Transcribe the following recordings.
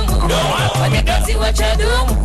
Wafanyakazi wa Chadomo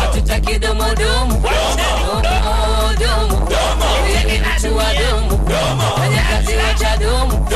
hatutaki domo domo, domo domo, ili mtu wa domo. Wafanyakazi wa Chadomo,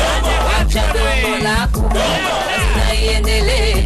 wacha domo lako, kazi na iendelee,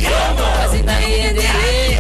kazi na iendelee,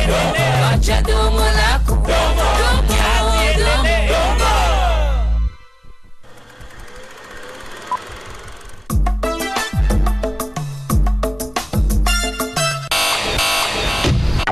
wacha domo.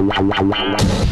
Wafanyakazi